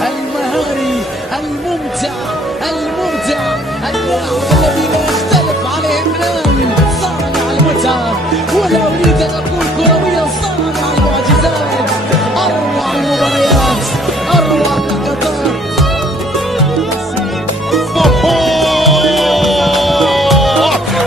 المهاري الممتع الممتع. اللاعب الذي لا يختلف عليه امنان صانع المتعة. ولا أريد أن أقول كرويا صانع المعجزات. أروع المباريات أروع اللقطات.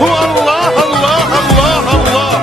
والله الله الله الله.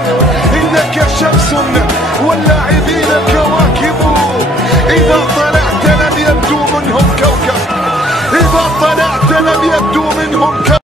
إنك شمس واللاعبين